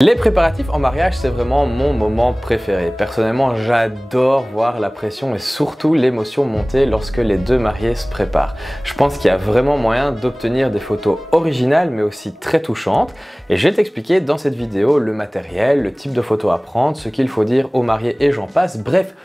Les préparatifs en mariage, c'est vraiment mon moment préféré. Personnellement, j'adore voir la pression et surtout l'émotion monter lorsque les deux mariés se préparent. Je pense qu'il y a vraiment moyen d'obtenir des photos originales mais aussi très touchantes. Et je vais t'expliquer dans cette vidéo le matériel, le type de photo à prendre, ce qu'il faut dire aux mariés et j'en passe. Bref,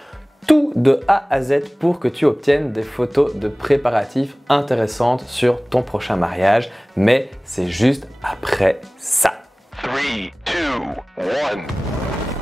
tout de A à Z pour que tu obtiennes des photos de préparatifs intéressantes sur ton prochain mariage. Mais c'est juste après ça. three, two, one.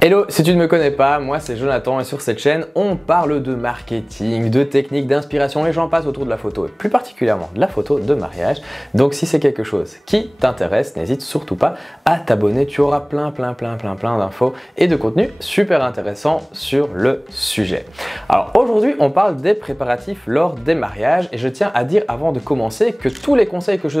Hello, si tu ne me connais pas, moi c'est Jonathan et sur cette chaîne, on parle de marketing, de techniques, d'inspiration et j'en passe autour de la photo, et plus particulièrement de la photo de mariage. Donc si c'est quelque chose qui t'intéresse, n'hésite surtout pas à t'abonner, tu auras plein plein plein plein plein d'infos et de contenu super intéressant sur le sujet. Alors aujourd'hui, on parle des préparatifs lors des mariages et je tiens à dire avant de commencer que tous les conseils que je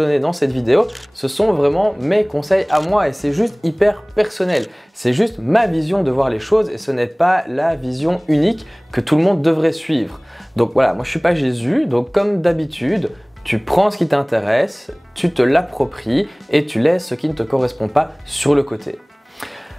donnais dans cette vidéo, ce sont vraiment mes conseils à moi et c'est juste hyper personnel. C'est juste ma vision de voir les choses et ce n'est pas la vision unique que tout le monde devrait suivre. Donc voilà, moi je suis pas Jésus, donc comme d'habitude, tu prends ce qui t'intéresse, tu te l'appropries et tu laisses ce qui ne te correspond pas sur le côté.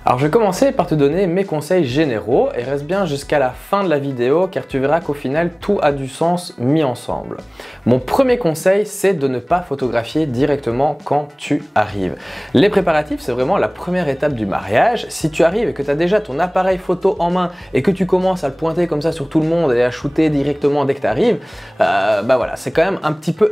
Alors je vais commencer par te donner mes conseils généraux et reste bien jusqu'à la fin de la vidéo car tu verras qu'au final tout a du sens mis ensemble. Mon premier conseil c'est de ne pas photographier directement quand tu arrives. Les préparatifs c'est vraiment la première étape du mariage. Si tu arrives et que tu as déjà ton appareil photo en main et que tu commences à le pointer comme ça sur tout le monde et à shooter directement dès que tu arrives, euh, bah voilà c'est quand même un petit peu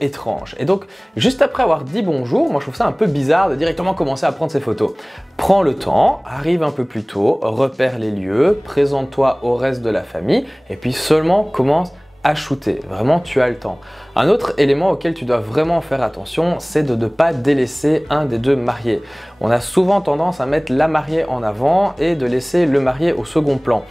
étrange. Et donc juste après avoir dit bonjour, moi je trouve ça un peu bizarre de directement commencer à prendre ces photos. Prends le temps, arrive un peu plus tôt, repère les lieux, présente-toi au reste de la famille et puis seulement commence à shooter. Vraiment, tu as le temps. Un autre élément auquel tu dois vraiment faire attention, c'est de ne pas délaisser un des deux mariés. On a souvent tendance à mettre la mariée en avant et de laisser le marié au second plan.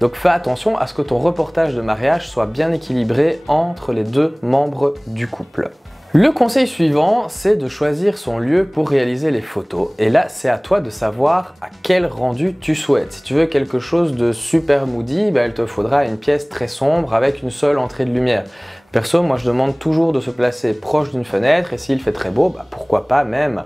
Donc fais attention à ce que ton reportage de mariage soit bien équilibré entre les deux membres du couple. Le conseil suivant, c'est de choisir son lieu pour réaliser les photos. Et là, c'est à toi de savoir à quel rendu tu souhaites. Si tu veux quelque chose de super moody, bah, il te faudra une pièce très sombre avec une seule entrée de lumière. Perso, moi je demande toujours de se placer proche d'une fenêtre et s'il fait très beau, bah, pourquoi pas même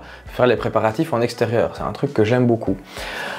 faire les préparatifs en extérieur. C'est un truc que j'aime beaucoup.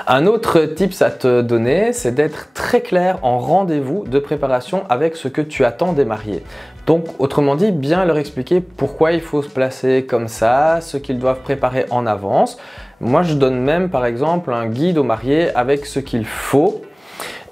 Un autre tips à te donner, c'est d'être très clair en rendez-vous de préparation avec ce que tu attends des mariés. Donc, autrement dit, bien leur expliquer pourquoi il faut se placer comme ça, ce qu'ils doivent préparer en avance. Moi, je donne même, par exemple, un guide aux mariés avec ce qu'il faut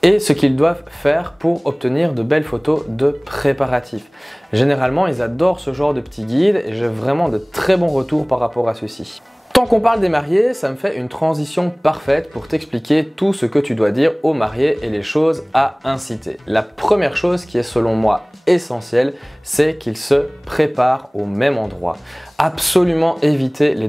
et ce qu'ils doivent faire pour obtenir de belles photos de préparatifs. Généralement, ils adorent ce genre de petits guides et j'ai vraiment de très bons retours par rapport à ceci. Tant qu'on parle des mariés, ça me fait une transition parfaite pour t'expliquer tout ce que tu dois dire aux mariés et les choses à inciter. La première chose qui est selon moi essentielle, c'est qu'ils se préparent au même endroit absolument éviter les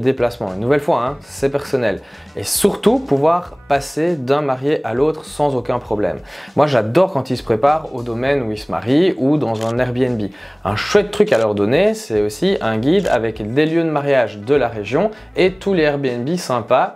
déplacements. Une nouvelle fois, hein, c'est personnel. Et surtout, pouvoir passer d'un marié à l'autre sans aucun problème. Moi, j'adore quand ils se préparent au domaine où ils se marient ou dans un Airbnb. Un chouette truc à leur donner, c'est aussi un guide avec des lieux de mariage de la région et tous les Airbnb sympas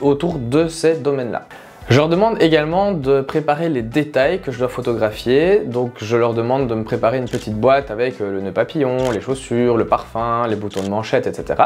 autour de ces domaines-là. Je leur demande également de préparer les détails que je dois photographier. Donc je leur demande de me préparer une petite boîte avec euh, le nœud papillon, les chaussures, le parfum, les boutons de manchette, etc.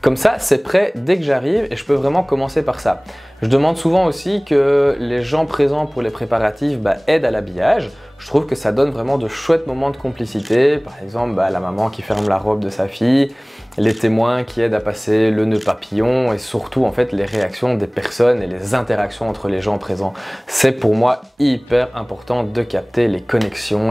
Comme ça, c'est prêt dès que j'arrive et je peux vraiment commencer par ça. Je demande souvent aussi que les gens présents pour les préparatifs bah, aident à l'habillage. Je trouve que ça donne vraiment de chouettes moments de complicité. Par exemple, bah, la maman qui ferme la robe de sa fille, les témoins qui aident à passer le nœud papillon et surtout en fait les réactions des personnes et les interactions entre les gens présents. C'est pour moi hyper important de capter les connexions,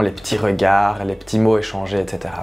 les petits regards, les petits mots échangés, etc.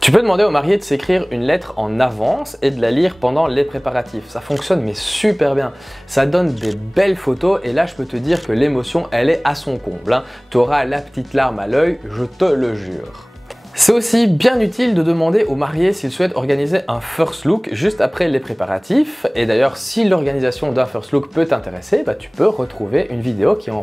Tu peux demander au marié de s'écrire une lettre en avance et de la lire pendant les préparatifs. Ça fonctionne mais super bien. Ça donne des belles photos et là je peux te dire que l'émotion elle est à son comble. Hein. Tu auras la petite larme à l'œil, je te le jure. C'est aussi bien utile de demander au marié s'il souhaite organiser un first look juste après les préparatifs. Et d'ailleurs, si l'organisation d'un first look peut t'intéresser, bah, tu peux retrouver une vidéo qui en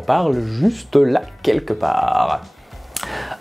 parle juste là quelque part.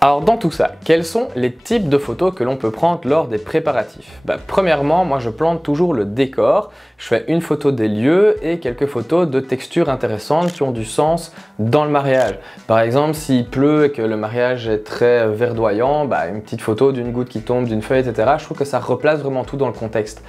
Alors dans tout ça, quels sont les types de photos que l'on peut prendre lors des préparatifs? Bah, Premièrement, moi je plante toujours le décor. Je fais une photo des lieux et quelques photos de textures intéressantes qui ont du sens dans le mariage. Par exemple, s'il pleut et que le mariage est très verdoyant, bah, une petite photo d'une goutte qui tombe, d'une feuille, etc. Je trouve que ça replace vraiment tout dans le contexte.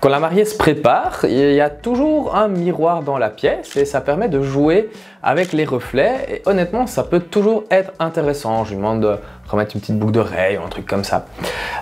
Quand la mariée se prépare, il y a toujours un miroir dans la pièce et ça permet de jouer avec les reflets et honnêtement ça peut toujours être intéressant. Je lui demande de remettre une petite boucle d'oreille ou un truc comme ça.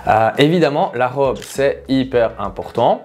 Euh, évidemment la robe c'est hyper important.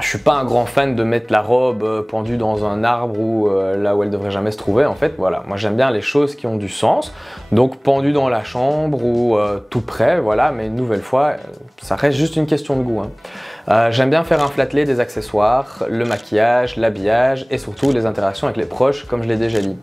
Je suis pas un grand fan de mettre la robe euh, pendue dans un arbre ou euh, là où elle devrait jamais se trouver. En fait, voilà, moi j'aime bien les choses qui ont du sens. Donc pendue dans la chambre ou euh, tout près, voilà. Mais une nouvelle fois, ça reste juste une question de goût. Hein. j'aime bien faire un flatlay des accessoires, le maquillage, l'habillage et surtout les interactions avec les proches, comme je l'ai déjà dit.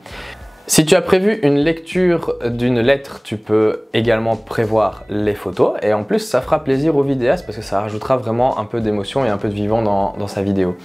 Si tu as prévu une lecture d'une lettre, tu peux également prévoir les photos et en plus ça fera plaisir au vidéaste parce que ça rajoutera vraiment un peu d'émotion et un peu de vivant dans, sa vidéo.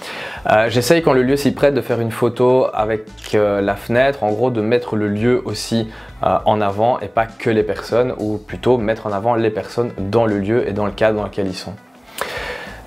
Euh, j'essaye quand le lieu s'y prête de faire une photo avec euh, la fenêtre, en gros de mettre le lieu aussi euh, en avant et pas que les personnes ou plutôt mettre en avant les personnes dans le lieu et dans le cadre dans lequel ils sont.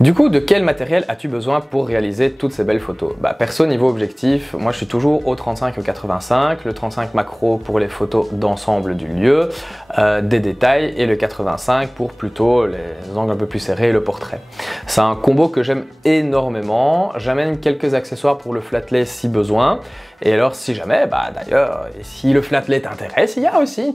Du coup, de quel matériel as-tu besoin pour réaliser toutes ces belles photos? Bah, Perso, niveau objectif, moi je suis toujours au 35 et au 85, le 35 macro pour les photos d'ensemble du lieu, euh, des détails, et le 85 pour plutôt les angles un peu plus serrés et le portrait. C'est un combo que j'aime énormément, j'amène quelques accessoires pour le flatlay si besoin, et alors si jamais, bah d'ailleurs, si le flatlay t'intéresse, il y a aussi une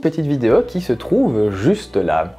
petite vidéo qui se trouve juste là.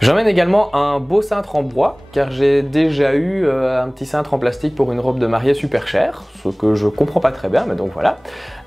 J'emmène également un beau cintre en bois, car j'ai déjà eu euh, un petit cintre en plastique pour une robe de mariée super chère, ce que je comprends pas très bien, mais donc voilà.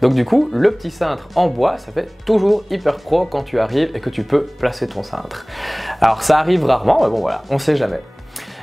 Donc du coup, le petit cintre en bois, ça fait toujours hyper pro quand tu arrives et que tu peux placer ton cintre. Alors ça arrive rarement, mais bon voilà, on sait jamais.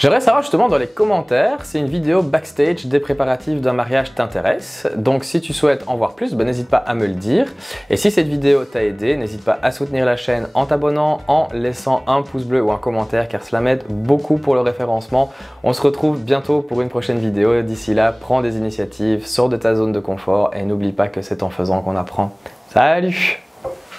J'aimerais savoir justement dans les commentaires si une vidéo backstage des préparatifs d'un mariage t'intéresse. Donc si tu souhaites en voir plus, ben, n'hésite pas à me le dire. Et si cette vidéo t'a aidé, n'hésite pas à soutenir la chaîne en t'abonnant, en laissant un pouce bleu ou un commentaire car cela m'aide beaucoup pour le référencement. On se retrouve bientôt pour une prochaine vidéo. D'ici là, prends des initiatives, sors de ta zone de confort et n'oublie pas que c'est en faisant qu'on apprend. Salut